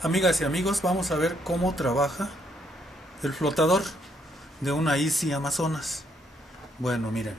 Amigas y amigos, vamos a ver cómo trabaja el flotador de una Easy Amazonas. Bueno, miren.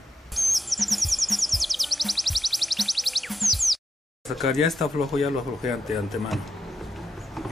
Sacar, ya está flojo, ya lo aflojé ante antemano.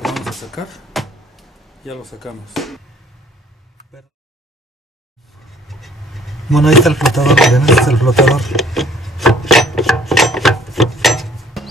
Vamos a sacar, ya lo sacamos. Bueno, ahí está el flotador, miren, este es el flotador.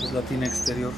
Es la tina exterior.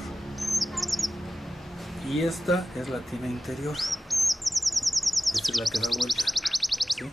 Y esta es la tina interior. Esta es la que da vuelta. Esta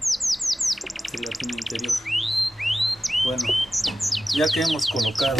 es la tina interior. Bueno, ya que hemos colocado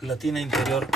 la tina interior,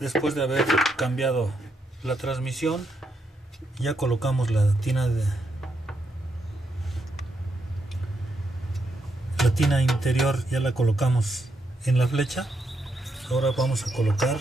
después de haber cambiado la transmisión, ya colocamos la tina de la tina interior, ya la colocamos en la flecha. Ahora vamos a colocar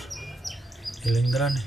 el engrane.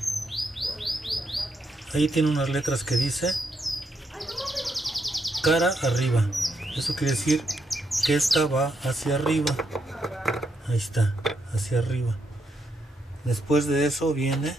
Ahí tiene unas letras que dice cara arriba. Eso quiere decir que esta va hacia arriba. Ahí está, hacia arriba. Después de eso viene,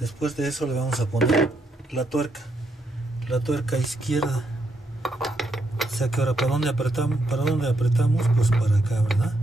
después de eso le vamos a poner la tuerca, la tuerca izquierda. O sea que ahora para dónde apretamos, para dónde apretamos, pues para acá, ¿verdad?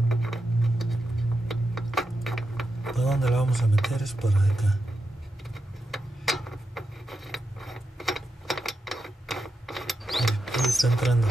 ¿Para dónde la vamos a meter? Es para acá. Ahí está entrando.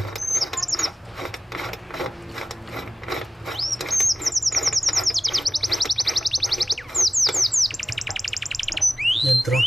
Entró.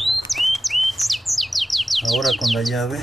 Ahora con la llave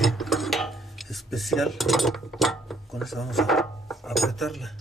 especial, con esa vamos a apretarla.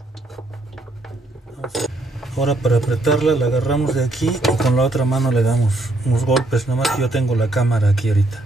Vamos a- Ahora para apretarla la agarramos de aquí y con la otra mano le damos unos golpes, nomás que yo tengo la cámara aquí ahorita.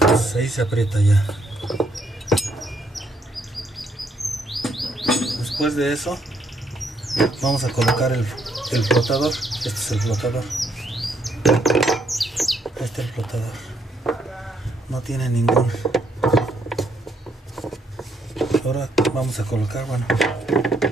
Pues ahí se aprieta ya. Después de eso vamos a colocar el flotador. Este es el flotador. Este es el flotador. No tiene ningún. Ahora vamos a colocar, bueno,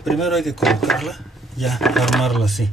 primero hay que colocarla, ya armarla así.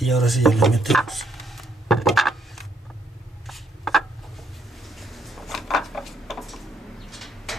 Y ahora sí ya le metemos.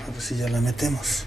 Ahora sí ya la metemos.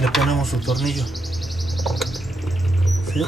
Le ponemos su tornillo. ¿Sí?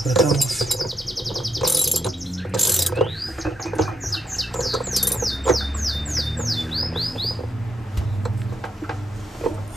Apretamos.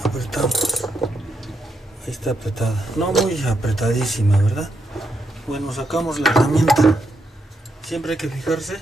Apretamos. Ahí está apretada. No muy apretadísima, ¿verdad? Bueno, sacamos la herramienta. Siempre hay que fijarse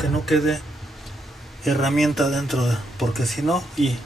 que no quede herramienta dentro, de- porque si no, y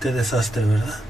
qué desastre, ¿verdad?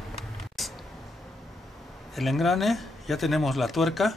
El engrane, ya tenemos la tuerca.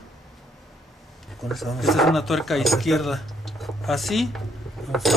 Esta es una tuerca izquierda. Así,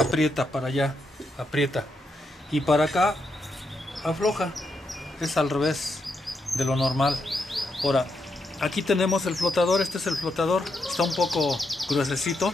aprieta para allá, aprieta. Y para acá, afloja. Es al revés de lo normal. Ahora, aquí tenemos el flotador. Este es el flotador. Está un poco gruesecito.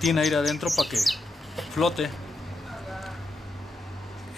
Tiene aire adentro para que flote.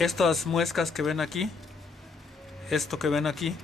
Estas muescas que ven aquí, esto que ven aquí,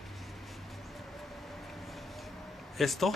esto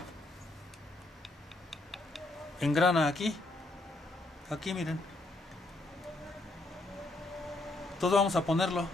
engrana aquí. Aquí miren. Todo vamos a ponerlo.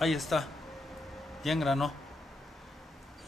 Ahí está. Ya engranó.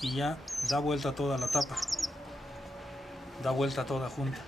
Y ya da vuelta toda la tapa. Da vuelta toda junta.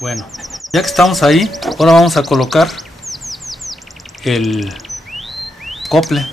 Bueno ya que estamos ahí ahora vamos a colocar el cople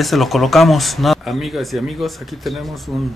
ese lo colocamos. Amigas y amigos, aquí tenemos un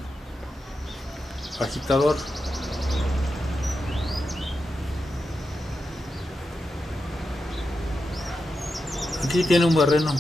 agitador. Aquí tiene un barreno.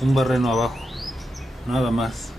Un barreno abajo. Nada más.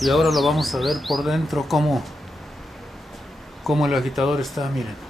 Y ahora lo vamos a ver por dentro cómo, cómo el agitador está, miren.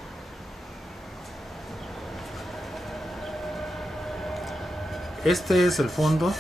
Este es el fondo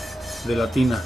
de la tina.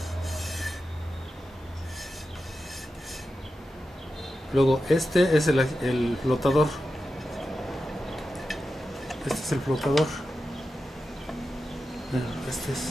Luego este es el, flotador. Este es el flotador. Este es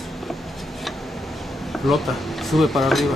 flota, sube para arriba.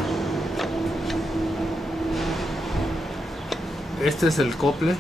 Este es el cople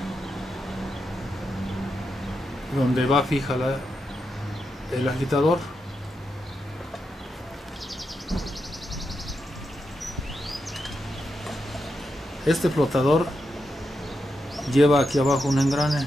donde va fija el agitador. Este flotador lleva aquí abajo un engrane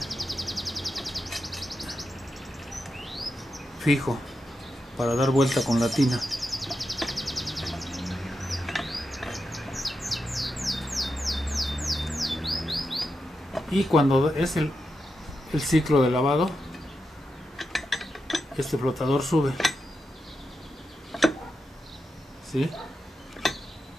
fijo para dar vuelta con la tina. Y cuando es el, ciclo de lavado, este flotador sube. ¿Sí?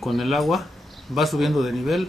Con el agua va subiendo de nivel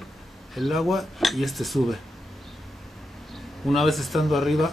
el agua y este sube. Una vez estando arriba,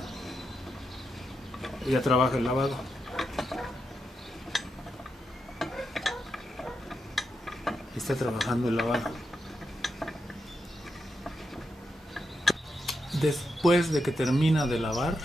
ya trabaja el lavado. Está trabajando el lavado. Después de que termina de lavar,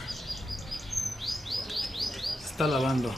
está lavando.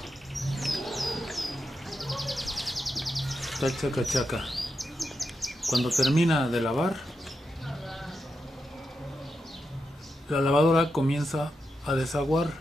Está chaca chaca. Cuando termina de lavar, la lavadora comienza a desaguar.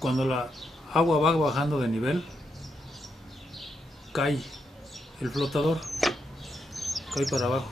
Cuando la agua va bajando de nivel, cae el flotador, cae para abajo.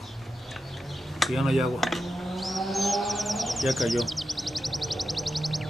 Ya no hay agua. Ya cayó.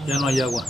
Ya no hay agua.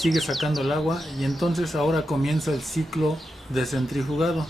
Sigue sacando el agua y entonces ahora comienza el ciclo de centrifugado.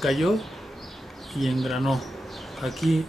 Cayó y engranó. Aquí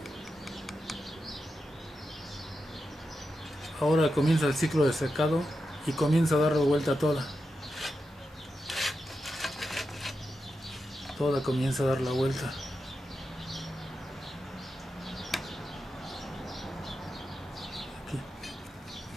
ahora comienza el ciclo de secado y comienza a dar vuelta toda. Toda comienza a dar la vuelta.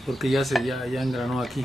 Porque ya se ya, ya engranó aquí.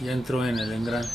Ya entró en el engrane.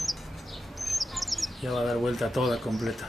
Ya va a dar vuelta toda completa.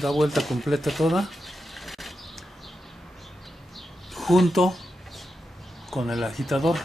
da vuelta completa toda junto con el agitador.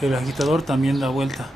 El agitador también da vuelta.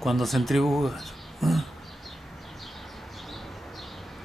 Cuando centrifugas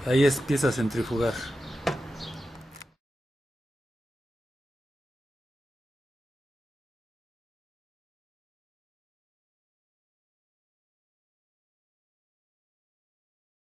ahí empieza a centrifugar.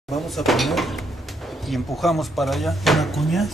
Vamos a poner y empujamos para allá. Una cuña.